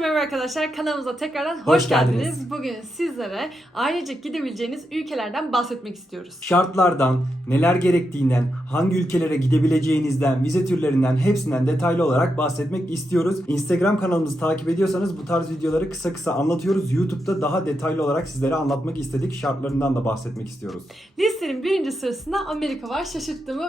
merhaba arkadaşlar. Kanalımıza tekrardan hoş, Hoş geldiniz. geldiniz. Bugün sizlere ailecek gidebileceğiniz ülkelerden bahsetmek istiyoruz. Şartlardan, neler gerektiğinden, hangi ülkelere gidebileceğinizden, vize türlerinden hepsinden detaylı olarak bahsetmek istiyoruz. Instagram kanalımızı takip ediyorsanız bu tarz videoları kısa kısa anlatıyoruz. YouTube'da daha detaylı olarak sizlere anlatmak istedik. Şartlarından da bahsetmek istiyoruz. Listenin birinci sırasında Amerika var. Şaşırttı mı?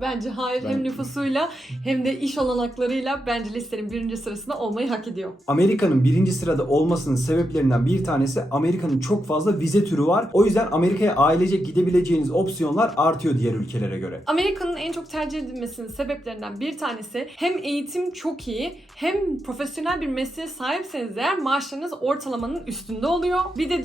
Bence hayır. Hem Ben- nüfusuyla hem de iş olanaklarıyla bence listenin birinci sırasında olmayı hak ediyor. Amerika'nın birinci sırada olmasının sebeplerinden bir tanesi Amerika'nın çok fazla vize türü var. O yüzden Amerika'ya ailecek gidebileceğiniz opsiyonlar artıyor diğer ülkelere göre. Amerika'nın en çok tercih edilmesinin sebeplerinden bir tanesi hem eğitim çok iyi hem profesyonel bir mesleğe sahipseniz eğer maaşlarınız ortalamanın üstünde oluyor. Bir de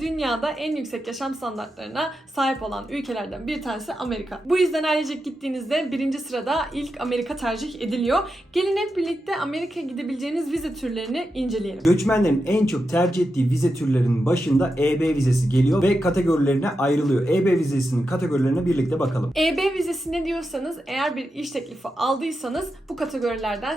dünyada en yüksek yaşam standartlarına sahip olan ülkelerden bir tanesi Amerika. Bu yüzden ailecek gittiğinizde birinci sırada ilk Amerika tercih ediliyor. Gelin hep birlikte Amerika'ya gidebileceğiniz vize türlerini inceleyelim. Göçmenlerin en çok tercih ettiği vize türlerinin başında EB vizesi geliyor ve kategorilerine ayrılıyor. EB vizesinin kategorilerine birlikte bakalım. EB vizesi ne diyorsanız eğer bir iş teklifi aldıysanız bu kategorilerden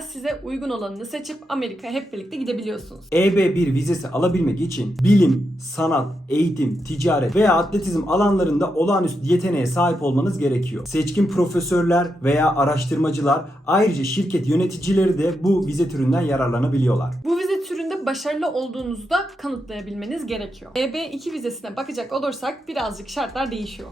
size uygun olanını seçip Amerika'ya hep birlikte gidebiliyorsunuz. EB1 vizesi alabilmek için bilim, sanat, eğitim, ticaret veya atletizm alanlarında olağanüstü yeteneğe sahip olmanız gerekiyor. Seçkin profesörler veya araştırmacılar ayrıca şirket yöneticileri de bu vize türünden yararlanabiliyorlar. Bu vize türünde başarılı olduğunuzu da kanıtlayabilmeniz gerekiyor. EB2 vizesine bakacak olursak birazcık şartlar değişiyor.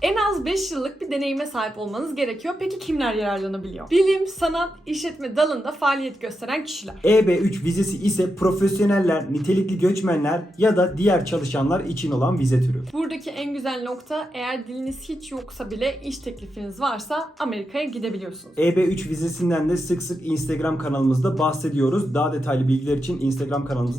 En az 5 yıllık bir deneyime sahip olmanız gerekiyor. Peki kimler yararlanabiliyor? Bilim, sanat, işletme dalında faaliyet gösteren kişiler. EB3 vizesi ise profesyoneller, nitelikli göçmenler ya da diğer çalışanlar için olan vize türü. Buradaki en güzel nokta eğer diliniz hiç yoksa bile iş teklifiniz varsa Amerika'ya gidebiliyorsunuz. EB3 vizesinden de sık sık Instagram kanalımızda bahsediyoruz. Daha detaylı bilgiler için Instagram kanalımızı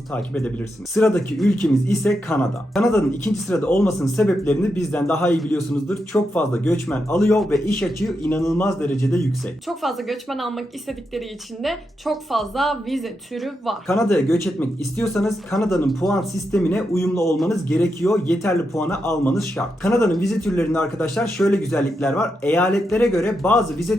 takip edebilirsiniz. Sıradaki ülkemiz ise Kanada. Kanada'nın ikinci sırada olmasının sebeplerini bizden daha iyi biliyorsunuzdur. Çok fazla göçmen alıyor ve iş açığı inanılmaz derecede yüksek. Çok fazla göçmen almak istedikleri için de çok fazla vize türü var. Kanada'ya göç etmek istiyorsanız Kanada'nın puan sistemine uyumlu olmanız gerekiyor. Yeterli puanı almanız şart. Kanada'nın vize türlerinde arkadaşlar şöyle güzellikler var. Eyaletlere göre bazı vize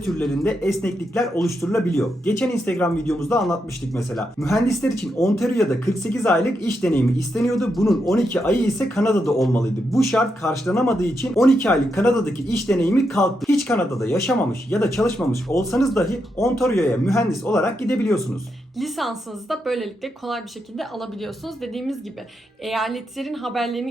türlerinde esneklikler oluşturulabiliyor. Geçen Instagram videomuzda anlatmıştık mesela. Mühendisler için Ontario'da 48 aylık iş deneyimi isteniyordu. Bunun 12 ayı ise Kanada'da olmalıydı. Bu şart karşılanamadığı için 12 aylık Kanada'daki iş deneyimi kalktı. Hiç Kanada'da yaşamamış ya da çalışmamış olsanız dahi Ontario'ya mühendis olarak gidebiliyorsunuz. Lisansınızı da böylelikle kolay bir şekilde alabiliyorsunuz. Dediğimiz gibi eyaletlerin haberlerini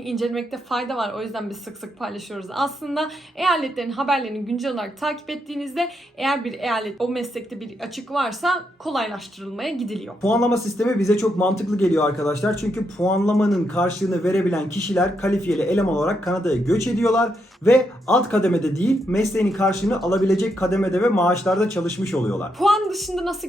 incelemekte fayda var. O yüzden biz sık sık paylaşıyoruz. Aslında eyaletlerin haberlerini güncel olarak takip ettiğinizde eğer bir eyalet o meslekte bir açık varsa kolaylaştırılmaya gidiliyor. Puanlama sistemi bize çok mantıklı geliyor arkadaşlar. Çünkü puanlamanın karşılığını verebilen kişiler kalifiyeli eleman olarak Kanada'ya göç ediyorlar ve alt kademede değil mesleğinin karşılığını alabilecek kademede ve maaşlarda çalışmış oluyorlar. Puan dışında nasıl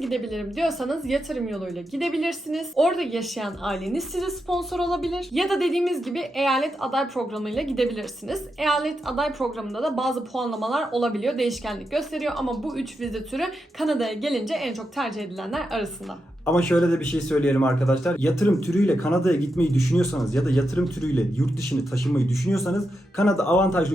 gidebilirim diyorsanız yatırım yoluyla gidebilirsiniz. Orada yaşayan aileniz size sponsor olabilir. Ya da dediğimiz gibi eyalet aday programıyla gidebilirsiniz. Eyalet aday programında da bazı puanlamalar olabiliyor. Değişkenlik gösteriyor ama bu üç vize türü Kanada'ya gelince en çok tercih edilenler arasında. Ama şöyle de bir şey söyleyelim arkadaşlar. Yatırım türüyle Kanada'ya gitmeyi düşünüyorsanız ya da yatırım türüyle yurt dışını taşınmayı düşünüyorsanız Kanada avantajlı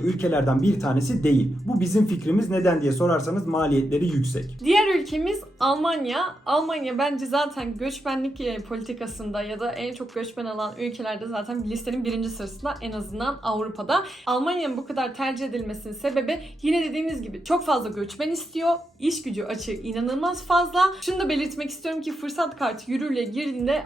ülkelerden bir tanesi değil. Bu bizim fikrimiz. Neden diye sorarsanız maliyetleri yüksek. Diğer ülkemiz Almanya. Almanya bence zaten göçmenlik e, politikasında ya da en çok göçmen alan ülkelerde zaten listenin birinci sırasında en azından Avrupa'da. Almanya'nın bu kadar tercih edilmesinin sebebi yine dediğimiz gibi çok fazla göçmen istiyor. İş gücü açığı inanılmaz fazla. Şunu da belirtmek istiyorum ki fırsat kartı yürürlüğe girdiğinde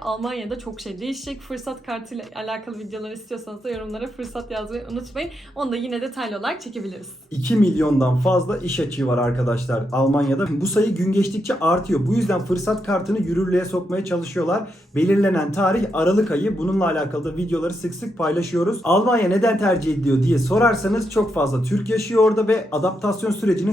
Almanya'da çok şey değişecek. Fırsat kartı ile alakalı videolar istiyorsanız da yorumlara fırsat yazmayı unutmayın. Onu da yine detaylı olarak çekebiliriz. 2 milyondan fazla iş açığı var arkadaşlar Almanya'da. Bu sayı gün geçtikçe artıyor. Bu yüzden fırsat kartını yürürlüğe sokmaya çalışıyorlar. Belirlenen tarih Aralık ayı. Bununla alakalı da videoları sık sık paylaşıyoruz. Almanya neden tercih ediliyor diye sorarsanız çok fazla Türk yaşıyor orada ve adaptasyon sürecini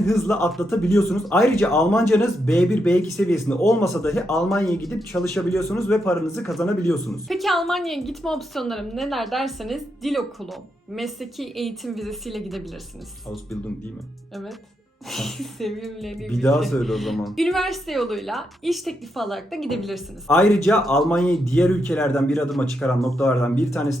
hızla atlatabiliyorsunuz. Ayrıca Almancanız B1 B2 seviyesinde olmasa dahi Almanya'ya gidip çalışabiliyorsunuz ve paranızı kazanabiliyorsunuz. Peki Almanya'ya gitme opsiyonlarım neler derseniz dil okulu, mesleki eğitim vizesiyle gidebilirsiniz. Ausbildung değil mi? Evet. Sevimli Bir daha söyle o zaman. Üniversite yoluyla iş teklifi alarak da gidebilirsiniz. Ayrıca Almanya'yı diğer ülkelerden bir adıma çıkaran noktalardan bir tanesi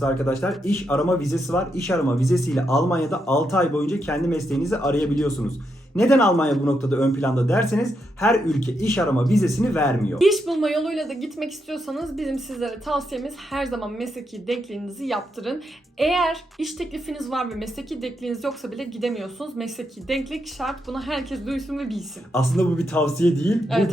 de arkadaşlar iş arama vizesi var. İş arama vizesiyle Almanya'da 6 ay boyunca kendi mesleğinizi arayabiliyorsunuz. Neden Almanya bu noktada ön planda derseniz her ülke iş arama vizesini vermiyor. İş bulma yoluyla da gitmek istiyorsanız bizim sizlere tavsiyemiz her zaman mesleki denkliğinizi yaptırın. Eğer iş teklifiniz var ve mesleki denkliğiniz yoksa bile gidemiyorsunuz. Mesleki denklik şart. Bunu herkes duysun ve bilsin. Aslında bu bir tavsiye değil. Bu Evet, bir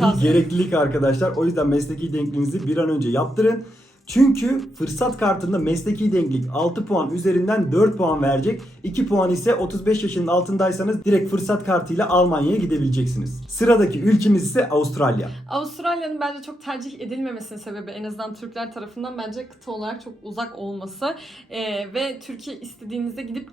tavsiye. gereklilik arkadaşlar. O yüzden mesleki denkliğinizi bir an önce yaptırın. Çünkü fırsat kartında mesleki denklik 6 puan üzerinden 4 puan verecek. 2 puan ise 35 yaşının altındaysanız direkt fırsat kartıyla Almanya'ya gidebileceksiniz. Sıradaki ülkemiz ise Avustralya. Avustralya'nın bence çok tercih edilmemesinin sebebi en azından Türkler tarafından bence kıta olarak çok uzak olması Ee, ve Türkiye istediğinizde gidip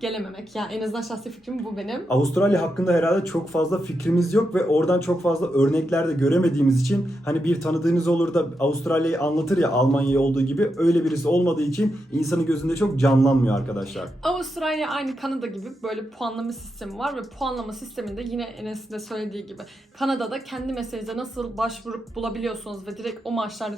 gelememek. Yani en azından şahsi fikrim bu benim. Avustralya hakkında herhalde çok fazla fikrimiz yok ve oradan çok fazla örnekler de göremediğimiz için hani bir tanıdığınız olur da Avustralya'yı anlatır ya Almanya'yı olduğu gibi öyle birisi olmadığı için insanın gözünde çok canlanmıyor arkadaşlar. Avustralya aynı Kanada gibi böyle puanlama sistemi var ve puanlama sisteminde yine Enes'in de söylediği gibi Kanada'da kendi mesleğinize nasıl başvurup bulabiliyorsunuz ve direkt o maaşlarda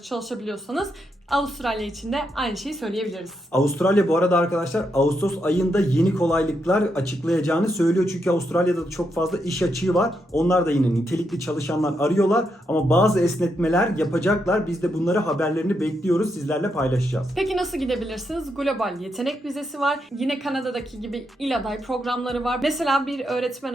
çalışabiliyorsanız Avustralya için de aynı şeyi söyleyebiliriz. Avustralya bu arada arkadaşlar Ağustos ayında yeni kolaylıklar açıklayacağını söylüyor. Çünkü Avustralya'da da çok fazla iş açığı var. Onlar da yine nitelikli çalışanlar arıyorlar. Ama bazı esnetmeler yapacaklar. Biz de bunları haberlerini bekliyoruz. Sizlerle paylaşacağız. Peki nasıl gidebilirsiniz? Global yetenek vizesi var. Yine Kanada'daki gibi il aday programları var. Mesela bir öğretmen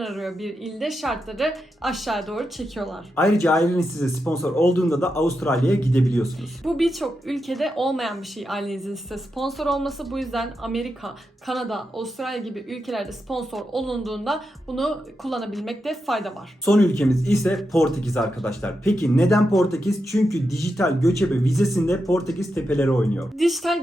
arıyor bir ilde şartları aşağı doğru çekiyorlar. Ayrıca aileniz size sponsor olduğunda da Avustralya'ya gidebiliyorsunuz. Bu birçok ülkede olmayan bir şey ailenizin size sponsor olması. Bu yüzden Amerika, Kanada, Avustralya gibi ülkelerde sponsor olunduğunda bunu kullanabilmekte fayda var. Son ülkemiz ise Portekiz arkadaşlar. Peki neden Portekiz? Çünkü dijital göçebe vizesinde Portekiz tepeleri oynuyor. Dijital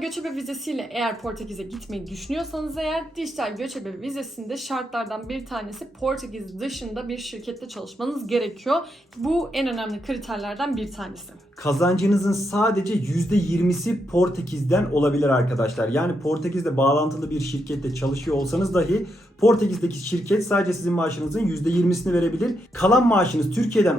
göçebe vizesiyle eğer Portekiz'e gitmeyi düşünüyorsanız eğer dijital göçebe vizesinde şartlardan bir tanesi Portekiz dışında bir şirkette çalışmanız gerekiyor. Bu en önemli kriterlerden bir tanesi. Kazancınızın sadece %20'si Portekiz'den olabilir arkadaşlar. Yani Portekiz'de bağlantılı bir şirkette çalışıyor olsanız dahi Portekiz'deki şirket sadece sizin maaşınızın %20'sini verebilir. Kalan maaşınız Türkiye'den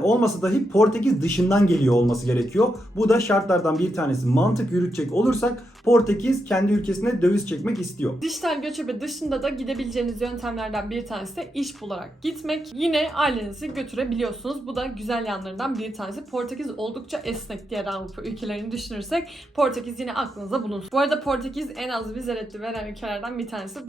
olmasa dahi Portekiz dışından geliyor olması gerekiyor. Bu da şartlardan bir tanesi. Mantık yürütecek olursak Portekiz kendi ülkesine döviz çekmek istiyor. Dijital göçebe dışında da gidebileceğiniz yöntemlerden bir tanesi de iş bularak gitmek. Yine ailenizi götürebiliyorsunuz. Bu da güzel yanlarından bir tanesi. Portekiz oldukça esnek diğer Avrupa ülkelerini düşünürsek Portekiz yine aklınıza bulunsun. Bu arada Portekiz en az vize reddi veren ülkelerden bir tanesi.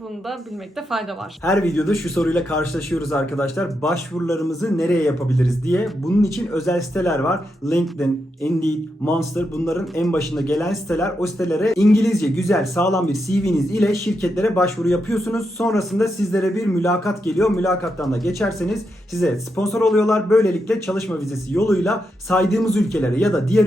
Bunu da bilmekte fayda var. Her videoda şu soruyla karşılaşıyoruz arkadaşlar. Başvurularımızı nereye yapabiliriz diye. Bunun için özel siteler var. LinkedIn, Indeed, Monster bunların en başında gelen siteler. O sitelere İngilizce güzel sağlam bir CV'niz ile şirketlere başvuru yapıyorsunuz. Sonrasında sizlere bir mülakat geliyor. Mülakattan da geçerseniz size sponsor oluyorlar. Böylelikle çalışma vizesi yoluyla saydığımız ülkelere ya da diğer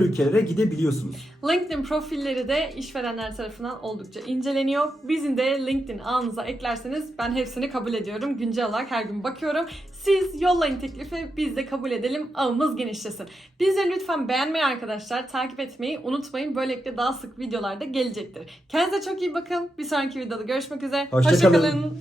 ülkelere gidebiliyorsunuz. LinkedIn profilleri de işverenler tarafından oldukça inceleniyor. Bizim de LinkedIn ağınıza eklerseniz ben hepsini kabul ediyorum. Güncel olarak her gün bakıyorum. Siz yollayın teklifi biz de kabul edelim ağımız genişlesin. Bizi lütfen beğenmeyi arkadaşlar takip etmeyi unutmayın. Böylelikle daha sık videolarda gelecektir. Kendinize çok iyi bakın. Bir sonraki videoda görüşmek üzere. Hoşça kalın. Hoşça kalın.